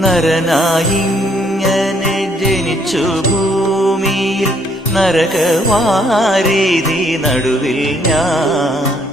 നരനായിങ്ങനെ ജനിച്ചു ഭൂമിയിൽ നരകവാരീതി നടുവിൽ ഞാൻ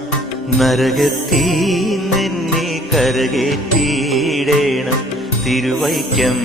നരകത്തീ നിന്നെ കരകേറ്റിയിടേണം തിരുവൈക്കം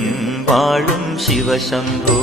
വാഴും ശിവശംഭോ.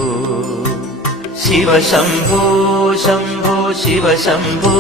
ശിവശംഭോ ശംഭോ ശിവശംഭോ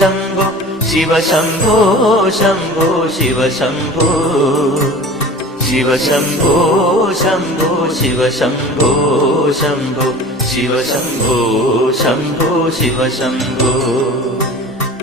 ശംഭോ. ശിവശംഭോ ശംഭോ ശിവശംഭോ. ശിവശംഭോ ശംഭോ ശിവശംഭോ ശംഭോ ശിവശംഭോ ശംഭോ ശിവശംഭോ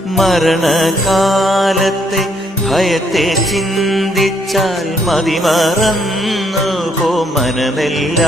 മരണകാലത്തെ ഭയത്തെ ചിന്തിച്ചാൽ മതിമറന്നു പോ മനമെല്ല.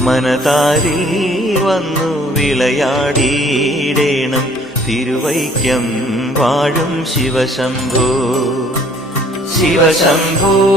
മനതാരിൽ വന്നു വിളയാടിയിടേണം. തിരുവൈക്കം വാഴും ശിവശംഭോ ശിവശംഭോ